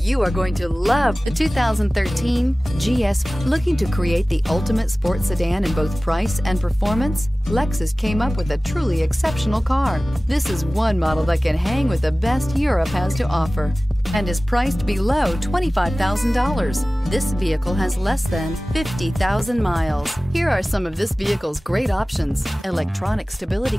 You are going to love the 2013 GS. Looking to create the ultimate sports sedan in both price and performance? Lexus came up with a truly exceptional car. This is one model that can hang with the best Europe has to offer and is priced below $25,000. This vehicle has less than 50,000 miles. Here are some of this vehicle's great options. Electronic stability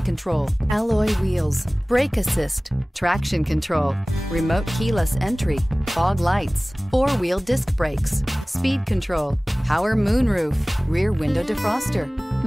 control, alloy wheels, brake assist, traction control, remote keyless entry, fog lights, four-wheel disc brakes, speed control, power moonroof, rear window defroster.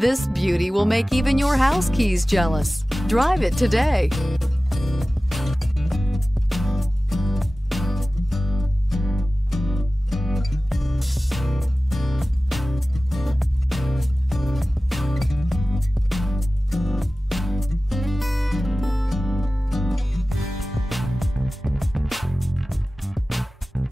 This beauty will make even your house keys jealous. Drive it today.